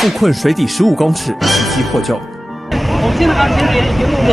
被困水底十五公尺，奇迹获救。我们现在看潜水员已经动作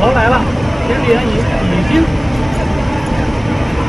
头来了，潜水员已已经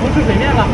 浮出水面了。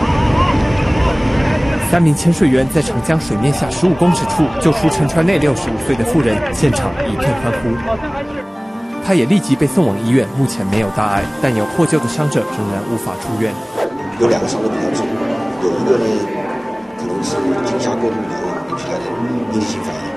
三名潜水员在长江水面下十五公尺处救出沉船内六十五岁的妇人，现场一片欢呼。他也立即被送往医院，目前没有大碍，但有获救的伤者仍然无法出院。有两个伤得比较重，有一个呢可能是惊吓过度的引起的应激性反应。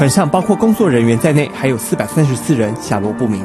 船上包括工作人员在内，还有四百三十四人下落不明。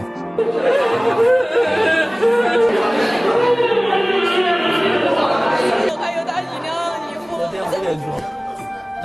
还有他一两衣服。昨天五点多，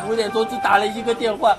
五点多只打了一个电话，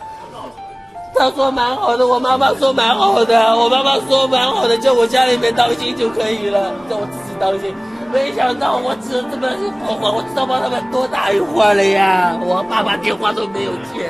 他说蛮好的，我妈妈说蛮好的，我妈妈说蛮好的，叫我家里面当心就可以了，叫我自己当心。没想到我只这么跑话，我知道帮他们多打一会儿了呀，我爸爸电话都没有接。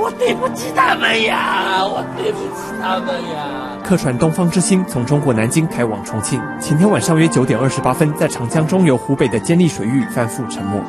我对不起他们呀，我对不起他们呀。客船东方之星从中国南京开往重庆，前天晚上约九点二十八分，在长江中游湖北的监利水域翻覆沉没。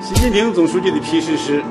习近平总书记的批示是：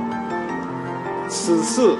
此次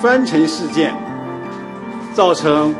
翻沉事件造成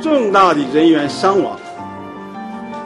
重大的人员伤亡，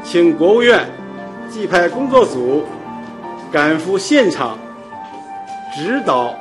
请国务院即派工作组赶赴现场指导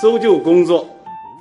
搜救工作。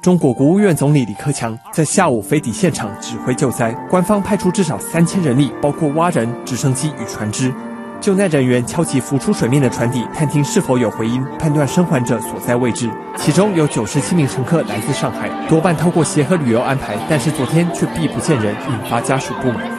中国国务院总理李克强在下午飞抵现场指挥救灾，官方派出至少三千人力，包括蛙人、直升机与船只。救难人员敲击浮出水面的船底，探听是否有回音，判断生还者所在位置。其中有九十七名乘客来自上海，多半透过协和旅游安排，但是昨天却避不见人，引发家属不满。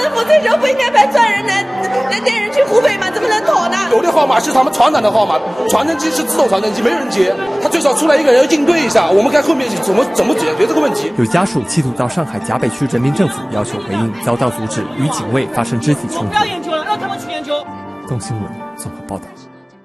政府这时候不应该派专人来来带人去湖北吗？怎么能逃呢？有的号码是他们船长的号码，传真机是自动传真机，没人接。他最少出来一个人应对一下，我们看后面怎么怎么解决这个问题。有家属企图到上海闸北区人民政府要求回应，遭到阻止，与警卫发生肢体冲突。不要研究了，让他们去研究。动新闻综合报道。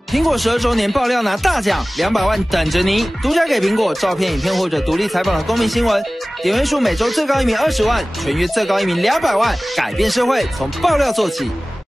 苹果十二周年爆料拿大奖，两百万等着您！独家给苹果照片、影片或者独立采访的公民新闻，点阅数每周最高一名二十万，全月最高一名两百万，改变社会从爆料做起。